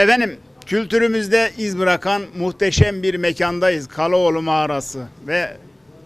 Efendim kültürümüzde iz bırakan muhteşem bir mekandayız. Kalaoğlu mağarası ve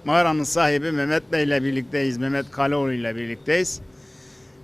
mağaranın sahibi Mehmet Bey ile birlikteyiz. Mehmet Kalaoğlu ile birlikteyiz.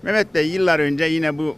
Mehmet Bey yıllar önce yine bu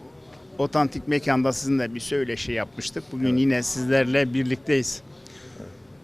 otantik mekanda sizinle bir söyleşi yapmıştık. Bugün yine sizlerle birlikteyiz.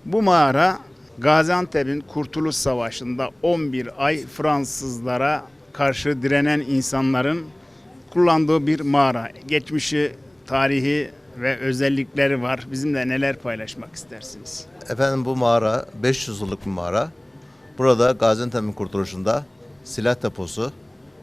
Bu mağara Gaziantep'in Kurtuluş Savaşı'nda 11 ay Fransızlara karşı direnen insanların kullandığı bir mağara. Geçmişi, tarihi ve özellikleri var. Bizimle neler paylaşmak istersiniz? Efendim bu mağara 500 yıllık bir mağara. Burada Gaziantep'in kurtuluşunda silah deposu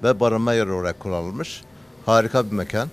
ve barınma yeri olarak kullanılmış. Harika bir mekan.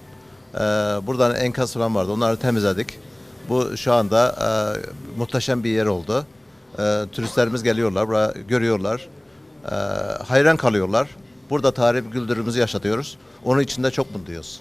Ee, buradan enkaz falan vardı. Onları temizledik. Bu şu anda e, muhteşem bir yer oldu. Ee, turistlerimiz geliyorlar, buraya görüyorlar. Ee, hayran kalıyorlar. Burada tarihi güldürümüzü yaşatıyoruz. Onun için de çok mutluyuz.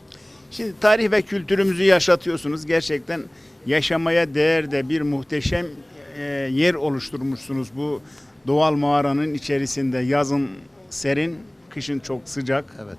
Şimdi tarih ve kültürümüzü yaşatıyorsunuz. Gerçekten yaşamaya değer de bir muhteşem e, yer oluşturmuşsunuz bu doğal mağaranın içerisinde. Yazın serin, kışın çok sıcak. Evet.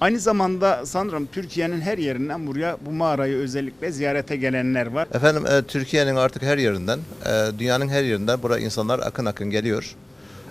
Aynı zamanda sanırım Türkiye'nin her yerinden buraya bu mağarayı özellikle ziyarete gelenler var. Efendim e, Türkiye'nin artık her yerinden, e, dünyanın her yerinden buraya insanlar akın akın geliyor.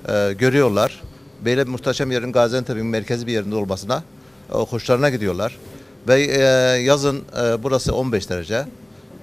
E, görüyorlar. Böyle bir muhteşem yerin Gaziantep'in merkezi bir yerinde olmasına e, hoşlarına gidiyorlar. Ve e, yazın e, burası 15 derece,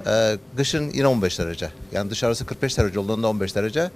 e, kışın yine 15 derece. Yani dışarısı 45 derece olduğunda 15 derece,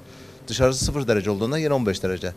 dışarısı 0 derece olduğunda yine 15 derece.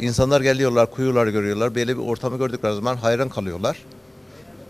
İnsanlar geliyorlar, kuyular görüyorlar. Böyle bir ortamı gördükleri zaman hayran kalıyorlar.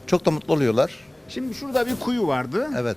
Çok da mutlu oluyorlar. Şimdi şurada bir kuyu vardı. Evet.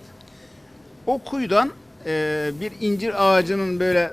O kuyudan e, bir incir ağacının böyle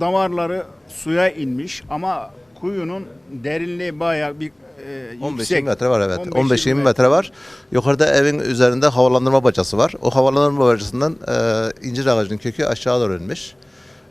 damarları suya inmiş ama kuyunun derinliği bayağı bir e, 15-20 yüksek. metre var evet. 15-20 15-20 metre var. Yukarıda evin üzerinde havalandırma bacası var. O havalandırma bacasından e, incir ağacının kökü aşağı doğru inmiş.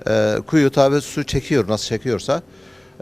E, kuyu tabi su çekiyor nasıl çekiyorsa.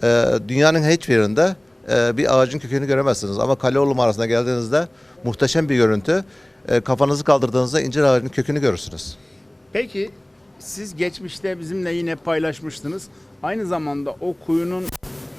E, dünyanın hiçbir yerinde e, bir ağacın kökünü göremezsiniz. Ama Kaleoğlu mağarasına geldiğinizde muhteşem bir görüntü. E, kafanızı kaldırdığınızda incir ağacının kökünü görürsünüz. Peki siz geçmişte bizimle yine paylaşmıştınız. Aynı zamanda o kuyunun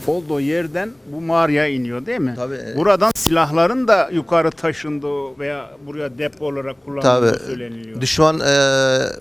olduğu yerden bu mağaraya iniyor değil mi? Tabii, Buradan silahların da yukarı taşındığı veya buraya depo olarak kullanıldığı Tabii. söyleniliyor. Düşman e,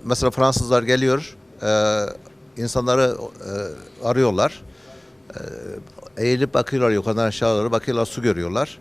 mesela Fransızlar geliyor, e, insanları e, arıyorlar. E, eğilip bakıyorlar yukarıdan aşağı doğru, bakıyorlar su görüyorlar.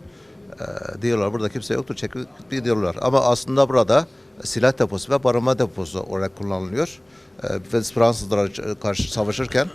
E, diyorlar burada kimse yoktur, çekip gidiyorlar. Ama aslında burada silah deposu ve barınma deposu olarak kullanılıyor. E, ve Fransızlara karşı savaşırken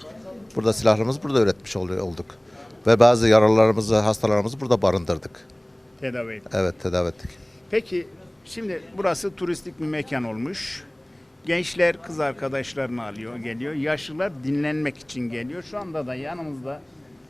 burada silahlarımızı burada üretmiş olduk. Ve bazı yaralılarımızı, hastalarımızı burada barındırdık. Tedavi edildi. Evet, tedavi ettik. Peki şimdi burası turistik bir mekan olmuş. Gençler kız arkadaşlarını alıyor, geliyor. Yaşlılar dinlenmek için geliyor. Şu anda da yanımızda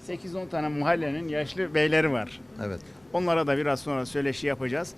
8-10 tane mahallenin yaşlı beyleri var. Evet. Onlara da biraz sonra söyleşi yapacağız.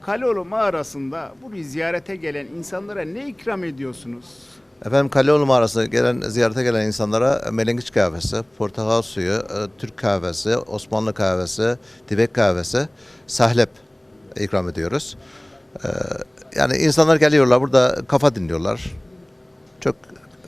Kaleoğlu mağarasında burayı ziyarete gelen insanlara ne ikram ediyorsunuz? Efendim Kaleoğlu mağarası gelen ziyarete gelen insanlara melengiç kahvesi, portakal suyu, e, Türk kahvesi, Osmanlı kahvesi, Tibet kahvesi, sahlep ikram ediyoruz. E, yani insanlar geliyorlar burada kafa dinliyorlar. Çok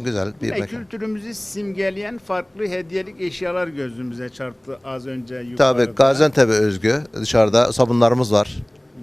güzel bir mekan. kültürümüzü simgeleyen farklı hediyelik eşyalar gözümüze çarptı az önce yukarıda. Tabii Gaziantep'e özgü dışarıda sabunlarımız var.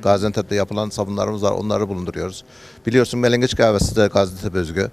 Gaziantep'te yapılan sabunlarımız var. Onları bulunduruyoruz. Biliyorsun melengeç kahvesi de Gaziantep'e özgü.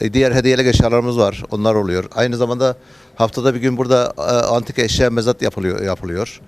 E, diğer hediyelik eşyalarımız var. Onlar oluyor. Aynı zamanda haftada bir gün burada e, antik eşya mezat yapılıyor. yapılıyor.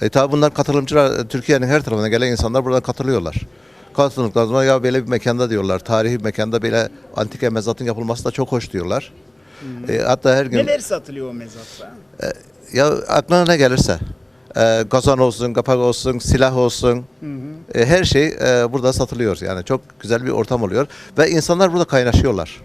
E, tabii bunlar katılımcılar. e, Türkiye'nin her tarafına gelen insanlar buradan katılıyorlar. Katıldıktan sonra ya böyle bir mekanda diyorlar. Tarihi bir mekanda böyle antika mezatın yapılması da çok hoş diyorlar. E, hatta her gün... Neler satılıyor o mezatta? Ya aklına ne gelirse. Ee, kazan olsun, kapak olsun, silah olsun. e, her şey e, burada satılıyor. Yani çok güzel bir ortam oluyor. Ve insanlar burada kaynaşıyorlar.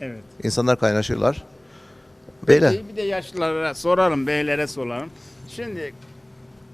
Evet. İnsanlar kaynaşıyorlar. Böyle. Bir de yaşlılara soralım, beylere soralım. Şimdi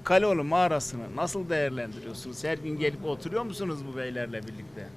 Kaleoğlu mağarasını nasıl değerlendiriyorsunuz? Her gün gelip oturuyor musunuz bu beylerle birlikte?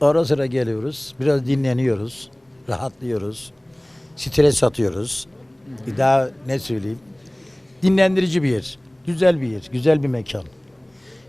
Ara sıra geliyoruz. Biraz dinleniyoruz. Rahatlıyoruz. Stres atıyoruz. Bir daha ne söyleyeyim? Dinlendirici bir yer. Güzel bir yer. Güzel bir mekan.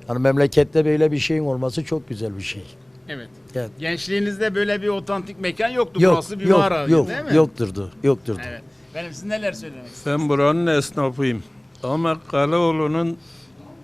Yani memlekette böyle bir şeyin olması çok güzel bir şey. Evet. Evet. Gençliğinizde böyle bir otantik mekan yoktu. Yok, Burası bir yok, mağara yok, değil mi? yokturdu, yokturdu. Evet. Benim siz neler söylemek istiyorsunuz? Ben buranın esnafıyım. Ama Kaleoğlu'nun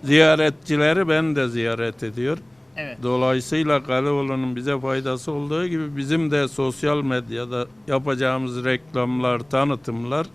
ziyaretçileri beni de ziyaret ediyor. Evet. Dolayısıyla Kaleoğlu'nun bize faydası olduğu gibi bizim de sosyal medyada yapacağımız reklamlar, tanıtımlar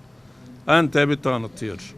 Antep'i tanıtıyor.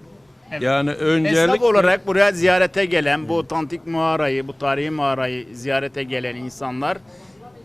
Evet. Yani Esnaf öncelik olarak buraya ziyarete gelen, bu otantik mağarayı, bu tarihi mağarayı ziyarete gelen insanlar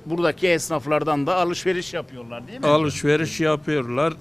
buradaki esnaflardan da alışveriş yapıyorlar değil mi? alışveriş yapıyorlar.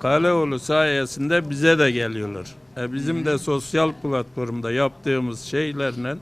Kaleoğlu sayesinde bize de geliyorlar. E bizim de sosyal platformda yaptığımız şeylerle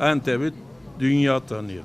Antep'i dünya tanıyor.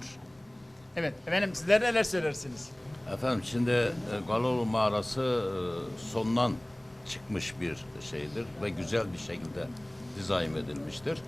Evet. Efendim sizler neler söylersiniz? Efendim şimdi e, Galoğlu mağarası e, sondan çıkmış bir şeydir ve güzel bir şekilde dizayn edilmiştir.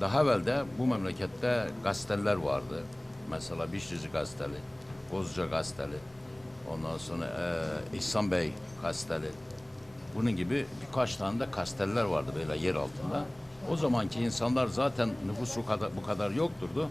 Daha evvel de bu memlekette gazeteler vardı. Mesela Bişlici gazeteli, Kozca gazeteli, ondan sonra e, İhsan Bey gazeteli. Bunun gibi birkaç tane de kasteller vardı böyle yer altında. O zamanki insanlar zaten nüfus bu kadar, yokturdu.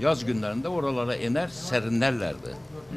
Yaz günlerinde oralara iner serinlerlerdi. Ee,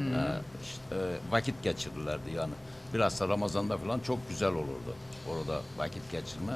işte, e, vakit geçirirlerdi yani. Bilhassa Ramazan'da falan çok güzel olurdu. Orada vakit geçirme.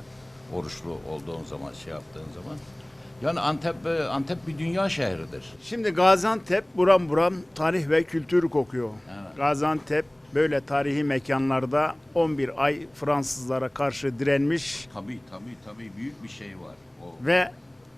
Oruçlu olduğun zaman şey yaptığın zaman. Yani Antep e, Antep bir dünya şehridir. Şimdi Gaziantep buram buram tarih ve kültür kokuyor. Evet. Gaziantep böyle tarihi mekanlarda 11 ay Fransızlara karşı direnmiş Tabii tabii tabii büyük bir şey var. O ve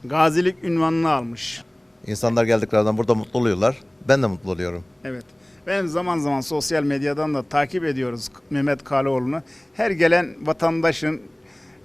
gazilik ünvanını almış. İnsanlar geldiklerinde burada mutlu oluyorlar. Ben de mutlu oluyorum. Evet. Ben zaman zaman sosyal medyadan da takip ediyoruz Mehmet Kaleoğlu'nu. Her gelen vatandaşın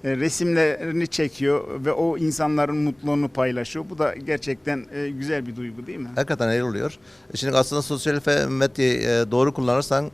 e, resimlerini çekiyor ve o insanların mutluluğunu paylaşıyor. Bu da gerçekten e, güzel bir duygu değil mi? Hakikaten öyle oluyor. Şimdi aslında sosyal medyayı e, doğru kullanırsan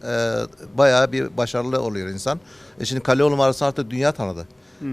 bayağı bir başarılı oluyor insan. Şimdi Kaleoğlu mağarası artık dünya tanıdı.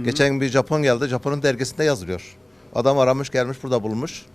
Geçen gün bir Japon geldi. Japon'un dergisinde yazılıyor. Adam aramış gelmiş burada bulmuş.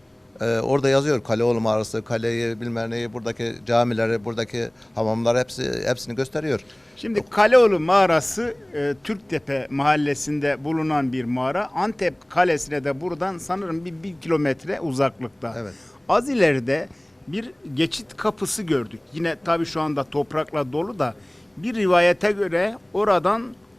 E, orada yazıyor Kaleoğlu mağarası, kaleyi bilmem neyi, buradaki camileri, buradaki hamamlar hepsi hepsini gösteriyor. Şimdi Kaleoğlu mağarası e, Türktepe mahallesinde bulunan bir mağara. Antep kalesine de buradan sanırım bir, bir kilometre uzaklıkta. Evet. Az ileride bir geçit kapısı gördük. Yine tabii şu anda toprakla dolu da bir rivayete göre oradan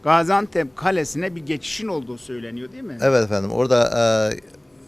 Gaziantep kalesine bir geçişin olduğu söyleniyor değil mi? Evet efendim orada e,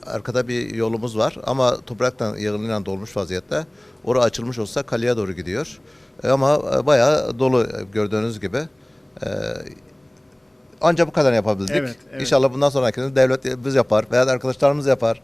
arkada bir yolumuz var ama topraktan yığınıyla dolmuş vaziyette. Orası açılmış olsa kaleye doğru gidiyor. E, ama e, bayağı dolu e, gördüğünüz gibi. Ancak bu kadar yapabildik. Evet, evet. İnşallah bundan sonrakini devlet biz yapar veya da arkadaşlarımız yapar.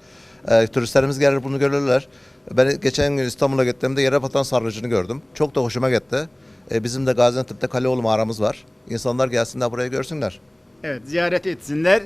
E, turistlerimiz gelir bunu görürler. Ben geçen gün İstanbul'a gittiğimde yere batan sarnıcını gördüm. Çok da hoşuma gitti. E, bizim de Gaziantep'te Kaleoğlu mağaramız var. İnsanlar gelsinler burayı görsünler. Evet ziyaret etsinler.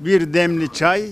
Bir demli çay,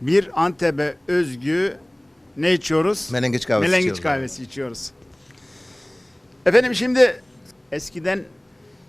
bir Antep'e özgü ne içiyoruz? Menengiç kahvesi Menengiç içiyoruz. kahvesi içiyoruz. Efendim şimdi eskiden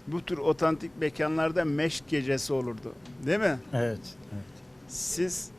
bu tür otantik mekanlarda meşk gecesi olurdu. Değil mi? Evet. Siz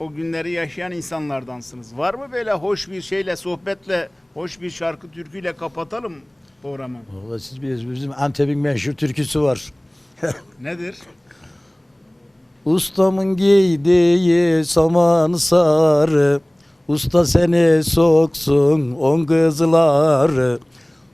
o günleri yaşayan insanlardansınız. Var mı böyle hoş bir şeyle, sohbetle, hoş bir şarkı türküyle kapatalım programı? Vallahi siz bilirsiniz bizim Antep'in meşhur türküsü var. Nedir? Ustamın giydiği saman sarı Usta seni soksun on kızları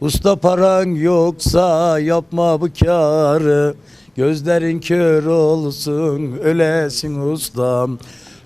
Usta paran yoksa yapma bu kârı. Gözlerin kör olsun ölesin ustam.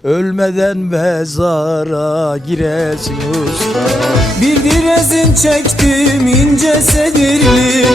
Ölmeden mezara giresin ustam. Bir direzin çektim ince sedirli.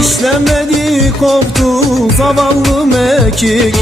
İşlemedi koptu zavallı mekik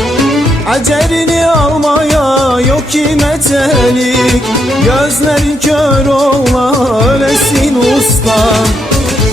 Acerini almaya yok ki metelik Gözlerin kör ola ölesin ustam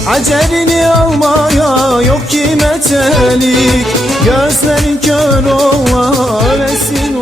Acerini almaya yok ki metelik Gözlerin kör ola ölesin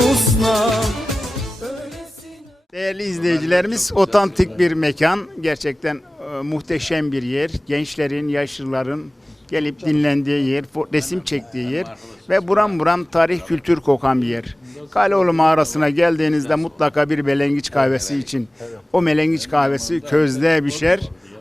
Ölesin Değerli izleyicilerimiz, otantik bir mekan. Gerçekten e, muhteşem bir yer. Gençlerin, yaşlıların gelip dinlendiği yer, resim çektiği yer ve buram buram tarih kültür kokan bir yer. Kaleoğlu mağarasına geldiğinizde mutlaka bir melengiç kahvesi için. O melengiç kahvesi közde pişer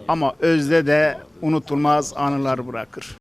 ama özde de unutulmaz anılar bırakır.